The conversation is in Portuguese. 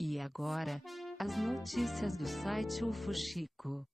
E agora, as notícias do site UFO Chico.